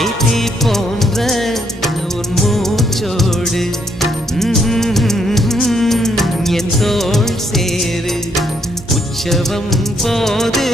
ஏத்தி போன்ற உன் மூச்சோடு என் தோள் சேரு. உற்சவம் போது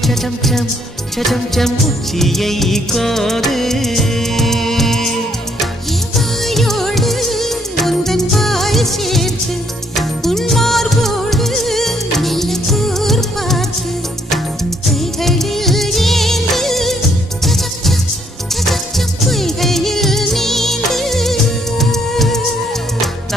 சடம் சம் சடம் சம் உச்சியை கோது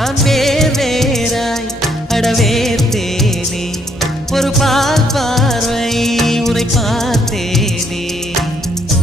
நாம் வேர் வேறாய் அடவேர்த்தேனே ஒரு பால் பார்வை உரை பார்த்தேனே.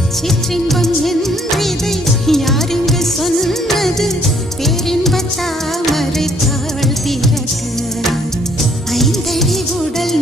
சிற்றின்பம் என்றதை யார் இங்கு சொன்னது? பேரின்ப தாமரை தாழ் திறக்க. ஐந்தடி உடல்